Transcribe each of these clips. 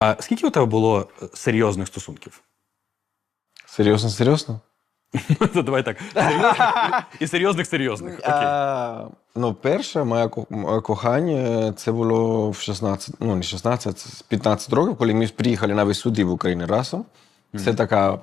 А скільки у тебе було е, серйозних стосунків? Серйозно, серйозно? Ну, Давай так. І серйозних серйозних. Окей. Ну, перше моє кохання це було в 16, ну не 16, 15 років, коли ми приїхали навіть сюди в Україну разом. Це така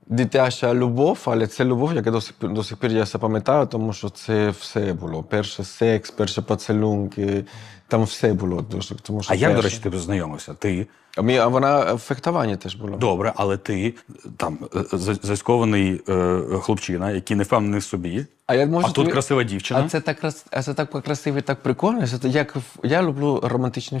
дитяча любов, але це любов, яка до сих, пір- я все пам'ятаю, тому що це все було. Перший секс, перші поцілунки, там все було дуже. Тому що А як, до речі, ти познайомився? Ти А, мі- а вона фехтування теж було. добре, але ти там е, за- зацькований е, хлопчина, який не впевнений в собі, А, я можу а тут тобі- красива дівчина. А це так крас... а це так красиво і так прикольно. Це як в- я люблю романтичні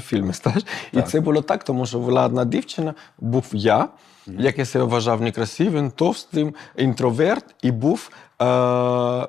фільми. Знаєш? І це було так, тому що була одна дівчина, був я, який себе вважав некрасивим, товстим, інтроверт, і був е...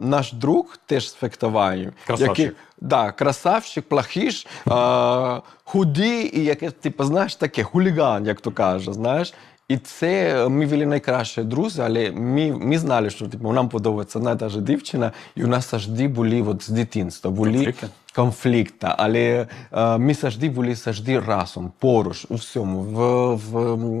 наш друг теж з фехтуванням. Красавчик. Який, да, красавчик, плахіш, е... худий, і яке, типу, знаєш, таке хуліган, як то каже, знаєш. І це ми були найкращі друзі, але ми, ми знали, що типу, нам подобається одна та ж дівчина, і у нас завжди були от, з дитинства були Конфлікти? конфлікти, але е, ми завжди були завжди разом, поруч у всьому, в, в,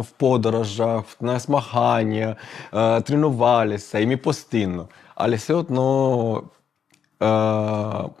в подорожах, на змагання, е, тренувалися, і ми постійно. Але все одно е,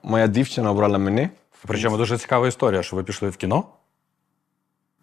моя дівчина обрала мене. Причому дуже цікава історія, що ви пішли в кіно.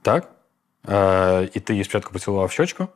Так? Е, і ти її спочатку поцілував в щочку.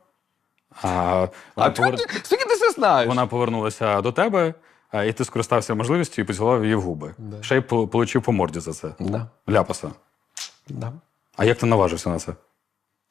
А А повер... скільки ти це знаєш? вона повернулася до тебе, а, і ти скористався можливістю і поцілував її в губи. Ще й по- получив по морді за це. Да, Ляпаса. да. А як ти наважився на це?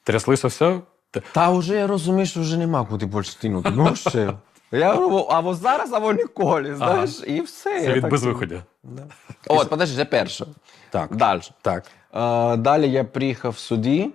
Тряслися все? Ти- Та вже я розумію, що вже нема куди більше тягнути. Ну ще. Я говорю, або зараз, або ніколи, знаєш, і все. Це від так- безвиходя. Да. От, подожди, це перше. Так. Далі. Так. А, далі я приїхав сюди.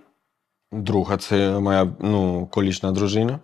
Друга, це моя ну, колишня дружина.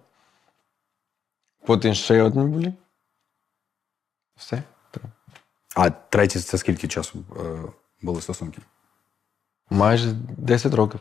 Потім ще одні були. Все. А третє це скільки часу е, були стосунки? Майже 10 років.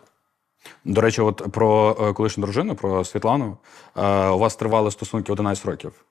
До речі, от про е, колишню дружину, про Світлану. Е, у вас тривали стосунки 11 років.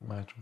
Майже.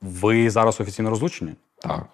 Ви зараз офіційно розлучені? Так.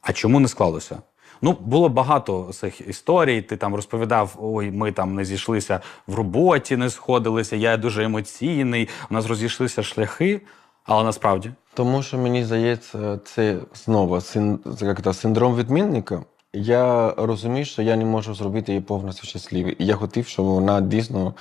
А чому не склалося? Ну, було багато цих історій. Ти там розповідав: ой, ми там не зійшлися в роботі, не сходилися, я дуже емоційний, у нас розійшлися шляхи. Але насправді Тому що мені здається, це знову син, як то, синдром відмінника. Я розумію, що я не можу зробити її повністю щасливою. І я хотів, щоб вона дійсно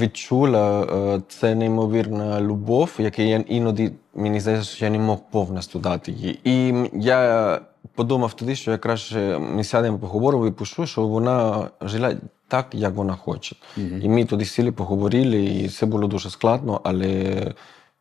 відчула е, це неймовірна любов, яку я іноді мені здається, що я не мог повністю дати їй. І я подумав тоді, що я краще ми сядемо поговоримо і пишу, що вона жила так, як вона хоче. І ми тоді сіли, поговорили, і це було дуже складно, але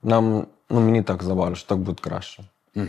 нам, ну мені так здавалося, що так буде краще. угу.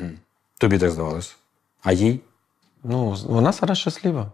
тобі так здавалося. А їй? Ну, вона зараз щаслива.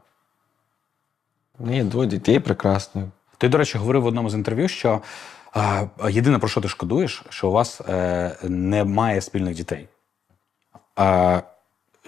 У неї двоє дітей прекрасних. Ти, до речі, говорив в одному з інтерв'ю, що е, єдине про що ти шкодуєш, що у вас е, немає спільних дітей. Е,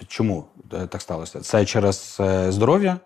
чому так сталося? Це через е, здоров'я?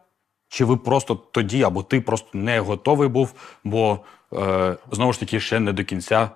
Чи ви просто тоді, або ти просто не готовий був, бо е, знову ж таки ще не до кінця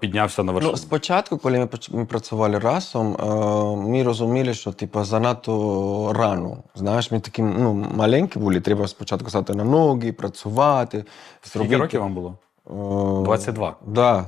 піднявся на вершину? Ну, спочатку, коли ми, ми працювали разом, е, ми розуміли, що типу, занадто рано. Знаєш, ми такі ну, маленькі були, треба спочатку стати на ноги, працювати. Скільки років вам було? Е, 22. Да.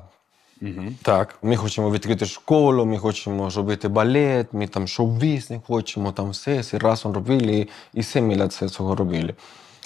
Угу. Так. Ми хочемо відкрити школу, ми хочемо робити балет, ми там шоу-бізнес хочемо, там все, все разом робили, і все ми для це- цього робили.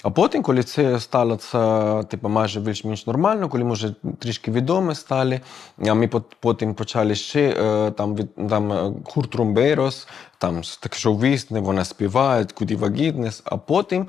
А потім, коли це стало це, типу, майже більш-менш нормально, коли ми вже трішки відомі стали, а ми потім почали ще е, там, від, там е, гурт Румберос, там с- таке шоу-бізнес, вона співає, куди вагітність, а потім е,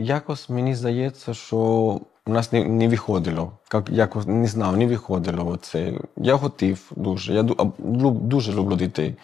якось мені здається, що у нас не, не виходило. Як, якось не знав, не виходило. Оце. Я хотів дуже. Я дуже люблю дітей.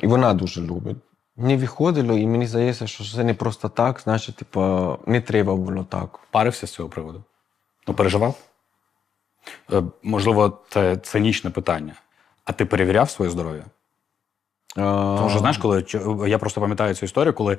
І вона дуже любить. Не виходило, і мені здається, що це не просто так, значить, типу, не треба було так. Парився з цього приводу? Ну, переживав? Е, можливо, це цинічне питання. А ти перевіряв своє здоров'я? Тому що знаєш, коли я просто пам'ятаю цю історію, коли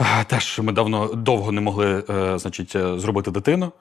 е, теж ми давно довго не могли е, значить, е, зробити дитину.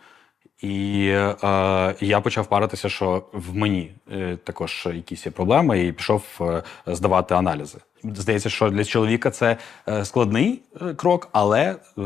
І е, я почав паритися, що в мені е, також якісь є проблеми, і пішов е, здавати аналізи. Здається, що для чоловіка це е, складний крок, але е,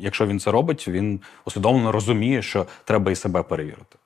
якщо він це робить, він усвідомлено розуміє, що треба і себе перевірити.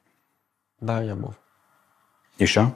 Да, я був. І що?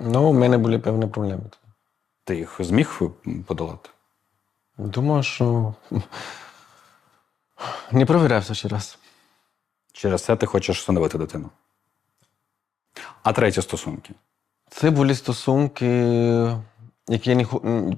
Ну, у мене були певні проблеми. Ти їх зміг подолати? Думаю, що не провірявся ще раз. Через це ти хочеш встановити дитину. А треті стосунки. Це були стосунки, які я не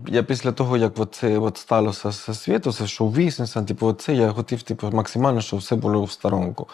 я після того, як це от сталося з світу, це шоу бізнесом, типу, це я хотів типу, максимально, щоб все було в сторонку.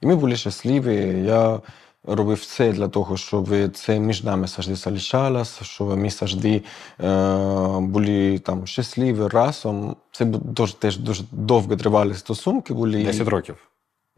І ми були щасливі. Я робив все для того, щоб це між нами завжди залишалося, щоб ми завжди е, були там щасливі разом. Це дуже, теж дуже довго тривалі стосунки були. 10 років.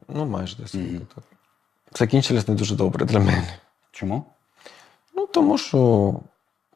Ну, майже 10 Мгм. років. Так. Закінчилось не дуже добре для мене. Чому? Ну, тому що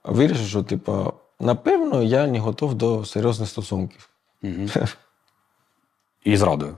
вирішив, що, типу, напевно, я не готов до серйозних стосунків. Угу. І зрадою.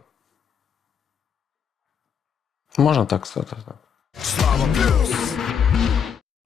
Можна так сказати. Так.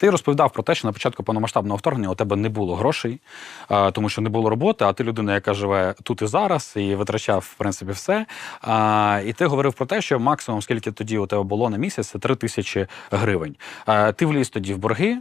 Ти розповідав про те, що на початку повномасштабного вторгнення у тебе не було грошей, тому що не було роботи, а ти людина, яка живе тут і зараз, і витрачав, в принципі, все. І ти говорив про те, що максимум, скільки тоді у тебе було на місяць, це 3 тисячі гривень. Ти вліз тоді в борги,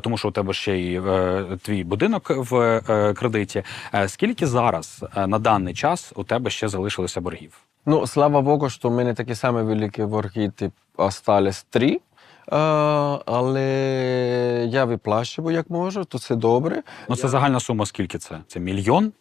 тому що у тебе ще й е, твій будинок в е, кредиті. Скільки зараз е, на даний час у тебе ще залишилося боргів? Ну, слава Богу, що в мене такі самі великі борги, тип, остались три. А, але я виплачую, як можу, то це добре. Ну, це загальна сума, скільки це? Це мільйон?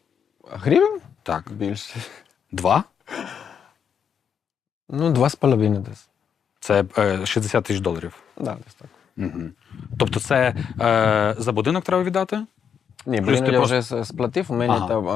Гривень? Так. Більше. Два? Ну, два з половиною десь. Це е, 60 тисяч доларів. Да, десь так. Угу. Тобто, це е, за будинок треба віддати? Ні, Плюс блін, ти я просто- вже с- сплатив. У мене Ага. там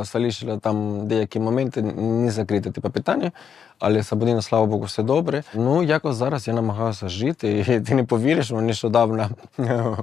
е, залишили там деякі моменти не закриті типу, питання, але Сабодина, слава Богу, все добре. Ну, якось зараз я намагаюся жити. І ти не повіриш, ну, нещодавно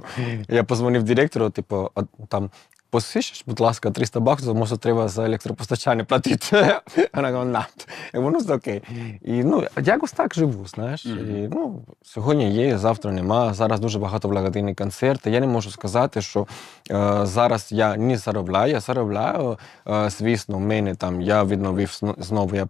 я позвонив директору, типу, «А, там. Посишеш, будь ласка, 300 баксів, може треба за електропостачання платити. Вона каже, на. І воно все окей. І ну, якось так живу, знаєш. І, ну, сьогодні є, завтра нема. Зараз дуже багато благодійних концертів. Я не можу сказати, що Е, зараз я не заробляю, я заробляю. Е, звісно, в мене там я відновив знову, я е,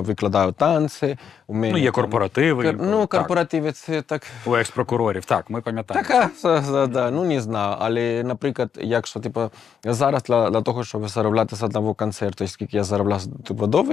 викладаю танці. У мене Ну, є корпоративи. Кор- Ну, так, це так. у екс-прокурорів. Так, ми пам'ятаємо. Така, за- за- да, ну не знаю. Але, наприклад, якщо типу, зараз для, для того, щоб заробляти з одного концерту, скільки я заробляв типу, до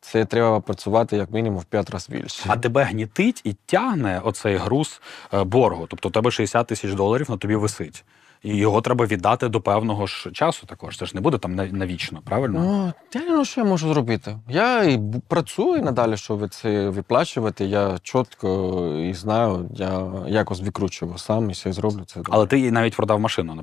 це треба працювати як мінімум в п'ять разів більше. А тебе гнітить і тягне оцей груз е, боргу. Тобто, у тебе 60 тисяч доларів на тобі висить. І його треба віддати до певного ж часу також. Це ж не буде там на- навічно, правильно? Ну, я не знаю, що я можу зробити. Я і працюю надалі, щоб це виплачувати. Я чітко і знаю, я якось викручую сам і все зроблю це. Але ти навіть продав машину на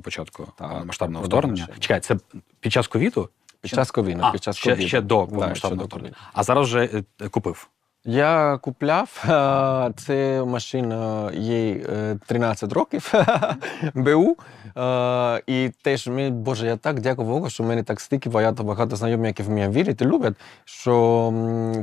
початку Так, е, масштабного вторгнення. машину. Чекай, це під час ковіду? Під час ковіду. А, під час ще, ковіду. ще до Да, повномасштабного ще до вторгнення. ковіду. А зараз вже е, купив. Я купляв е, це машина їй е, 13 років БУ. Е, І теж ми, Боже, я так дякую Богу, що в мене так стільки багато багато знайомих, які в мене вірять і люблять. Що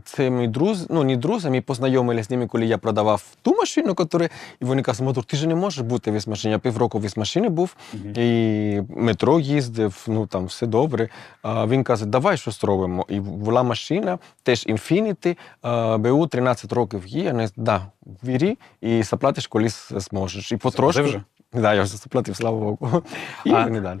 це мій друз, ну не друзі, ми познайомилися з ними, коли я продавав ту машину, яку, і вони кажуть, Мотор, ти ж не можеш бути в машині. Я півроку в машині був, і метро їздив, ну там все добре. А він каже, давай щось робимо. І була машина, теж Infiniti, а, БУ 13 років є. Не да, вірі і заплатиш колись зможеш. І потрошку. вже? Да, я вже заплатив, слава Богу. І А- не далі.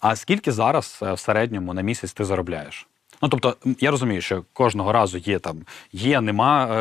А скільки зараз е, в середньому на місяць ти заробляєш? Ну тобто, я розумію, що кожного разу є там, є, нема е,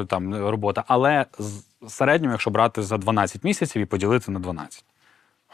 е, там робота, але в середньому, якщо брати за 12 місяців і поділити на 12.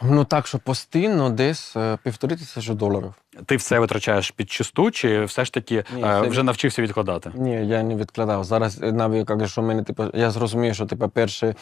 Ну так, що постійно десь е, півтори тисячі доларів. Ти все витрачаєш під чисту, чи все ж таки Ні, е, це вже від- навчився відкладати? Ні, я не відкладав. Зараз е, навіть кажу, що мене типу, я зрозумів, що типу, перші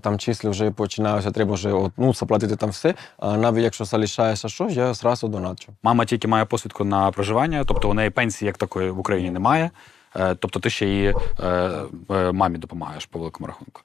там числа вже починаються, треба вже от, ну, заплатити там все. А навіть якщо залишається щось, я зразу доначу. Мама тільки має посвідку на проживання, тобто у неї пенсії як такої в Україні немає. Е, Тобто ти ще її е, е, мамі допомагаєш по великому рахунку.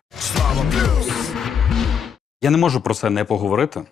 Я не можу про це не поговорити.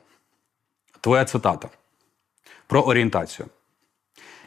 Твоя цитата про орієнтацію.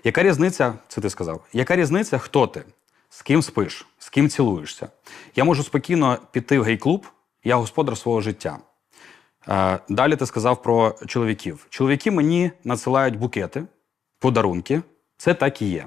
Яка різниця, це ти сказав, яка різниця, хто ти? з ким спиш, з ким цілуєшся. Я можу спокійно піти в гей-клуб, я господар свого життя. Е, Далі ти сказав про чоловіків. Чоловіки мені надсилають букети, подарунки. Це так і є.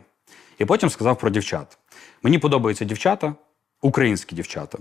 І потім сказав про дівчат. Мені подобаються дівчата, українські дівчата.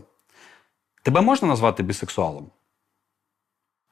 Тебе можна назвати бісексуалом?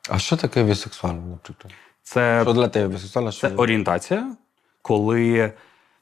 А що таке бісексуально, наприклад? Це, Що для тебе бісексуально? Що це для- орієнтація, коли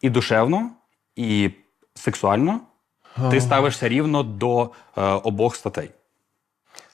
і душевно, і сексуально ти ставишся рівно до е, обох статей.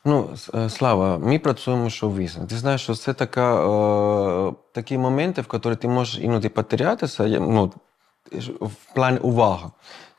Ну, е, Слава, ми працюємо в шоу-бізнесі. Ти знаєш, що це така, е, такі моменти, в які ти можеш іноді потерятися ну, в плані уваги.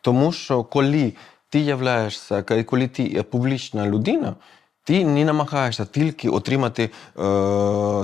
Тому що коли ти являєшся, коли ти публічна людина, ти не намагаєшся тільки отримати е,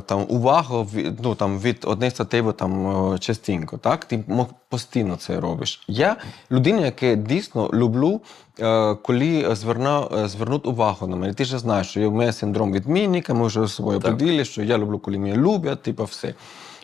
там, увагу від, ну, там, від одне статей там, е, частинку. Так? Ти постійно це робиш. Я людина, яка дійсно люблю, е, коли зверна, е, звернуть увагу на мене. Ти ж знаєш, що в мене синдром відмінника, ми вже з собою поділили, що я люблю, коли мене люблять, типу все.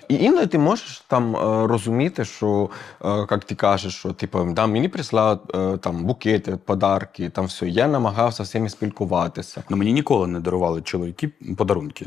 І іноді ти можеш там е, розуміти, що, е, як ти кажеш, що типу, да, мені прислали е, там букети, подарки, там все. Я намагався всіми спілкуватися. Ну, мені ніколи не дарували чоловіки подарунки.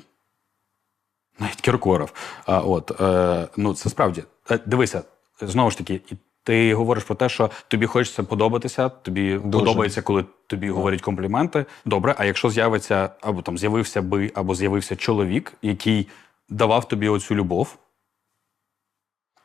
Навіть Кіркоров. А, от, е, ну, це справді. Е, дивися, знову ж таки, ти говориш про те, що тобі хочеться подобатися, тобі Дуже. подобається, коли тобі говорять компліменти. Добре, а якщо з'явиться, або там з'явився би, або з'явився чоловік, який давав тобі оцю любов,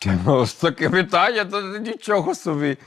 Ну, таке питання, то нічого собі.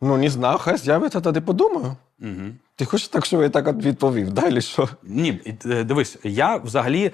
Ну, не знаю, хай з'явиться, тоді подумаю. угу. Ти хочеш так, щоб я так відповів? Далі що? ні, е, дивись, я взагалі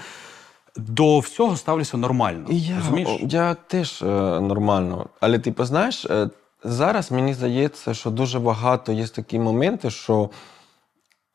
до всього ставлюся нормально. І я, розумієш? я теж е, нормально. Але ти знаєш, е, зараз мені здається, що дуже багато є такі моменти, що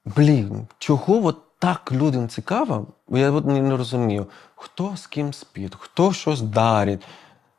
блін, чого от так людям цікаво? Я от не розумію, хто з ким спить, хто щось дарить.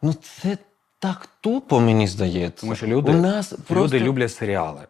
Ну це так тупо, мені здається. Тому що люди, У нас люди просто... люблять серіали.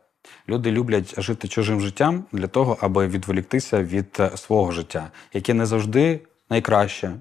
Люди люблять жити чужим життям для того, аби відволіктися від е, свого життя, яке не завжди найкраще,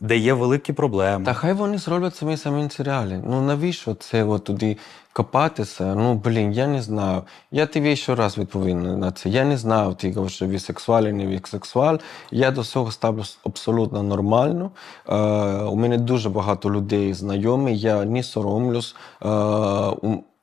де є великі проблеми. Та хай вони зроблять самі самі серіалі. Ну навіщо це от туди копатися? Ну блін, я не знаю. Я тобі ще раз відповім на це. Я не знаю, ти говориш, що бісексуал, не бісексуал. Я до цього ставлюсь абсолютно нормально. Е, у мене дуже багато людей знайомі, я не соромлюсь. Е,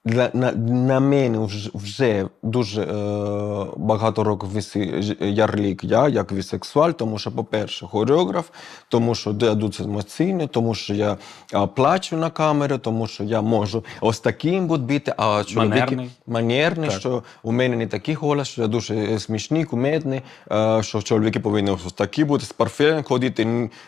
для, на, на мене вже, вже дуже е, багато років висить ярлик я як бісексуаль, тому що, по-перше, хореограф, тому що я дуже емоційний, тому що я а, плачу на камеру, тому що я можу ось таким бути а чоловіки Манерний. манерний, що у мене не такий голос, що я дуже е, смішний, кумедний, е, що чоловіки повинні ось такі бути, з парфем ходити,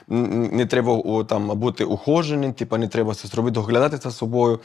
не треба о, там, бути ухоженим, типу, не треба це зробити, доглядати за собою.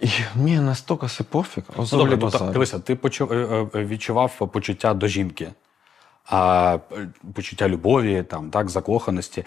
І мені настільки все пофіг. Ну, добре, тобто, дивися, ти почу, е, е, відчував почуття до жінки, а, е, почуття любові, там, так, закоханості,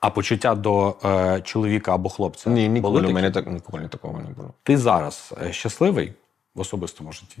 а почуття до е, чоловіка або хлопця. Ні, ніколи у мене так ніколи такого не було. Ти зараз е, щасливий в особистому житті?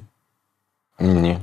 Ні.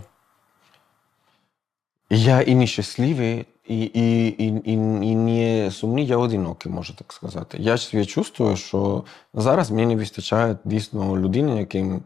Я і не щасливий, И, и, и, и, и ние сум ја одиноки, може така сказате. Јас ја чувствувам што зараз мене ви стечаат дисно луѓе ќе им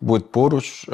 будет поруч,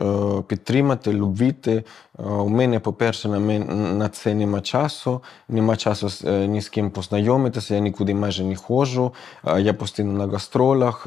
підтримати, любити. У мене, по-перше, на, мен, на це нема часу, нема часу ні з ким познайомитися, я нікуди майже не ходжу, я постійно на гастролях,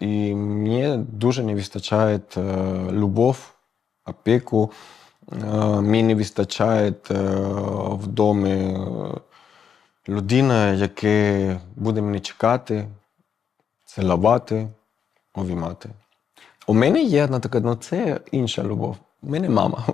і мені дуже не вистачає любов, опеку. Е, Мені не вистачає е, в домі е, людина, яка буде мене чекати, цілувати, обіймати. У мене є одна така, ну це інша любов. У мене мама.